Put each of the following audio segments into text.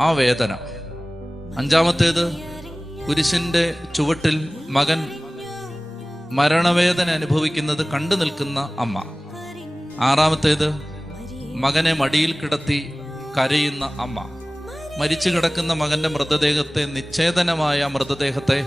ആ വേദന. അഞ്ചാമത്തേത് കുരിശിന്റെ ചുവട്ടിൽ മകൻ മരണവേദന അനുഭവിക്കുന്നത് കണ്ടു നിൽക്കുന്ന അമ്മ. ആറാമത്തേത് മകനെ മടിയിൽ കിടത്തി കരയുന്ന അമ്മ. മരിച്ചു കിടക്കുന്ന മകന്റെ മൃതദേഹത്തെ നിച്ഛേദനമായ മൃതദേഹത്തെ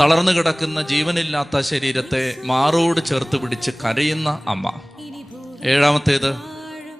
തളർന്നു കിടക്കുന്ന ജീവനില്ലാത്ത ശരീരത്തെ മാറോട് ചേർത്ത് പിടിച്ച് കരയുന്ന അമ്മ. ഏഴാമത്തേത്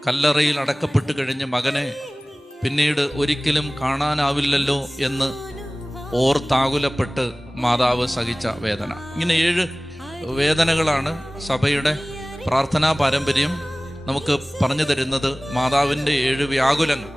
കല്ലറയിൽ അടക്കപ്പെട്ട് കഴിഞ്ഞ് മകനെ പിന്നീട് ഒരിക്കലും കാണാനാവില്ലല്ലോ എന്ന് ഓർത്താകുലപ്പെട്ട് മാതാവ് സഹിച്ച വേദന. ഇങ്ങനെ ഏഴ് വേദനകളാണ് സഭയുടെ പ്രാർത്ഥനാ പാരമ്പര്യം നമുക്ക് പറഞ്ഞു തരുന്നത് മാതാവിന്റെ ഏഴ് വ്യാകുലങ്ങൾ.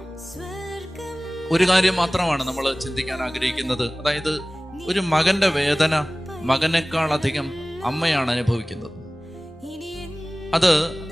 ഒരു കാര്യം മാത്രമാണ് നമ്മൾ ചിന്തിക്കാൻ ആഗ്രഹിക്കുന്നത്. അതായത് ഒരു മകന്റെ വേദന മകനേക്കാൾ അധികം അമ്മയാണ് അനുഭവിക്കുന്നത്. അത്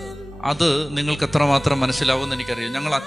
അത് നിങ്ങൾക്ക് എത്രമാത്രം മനസ്സിലാവും എന്ന് എനിക്കറിയാം. ഞങ്ങൾ അത്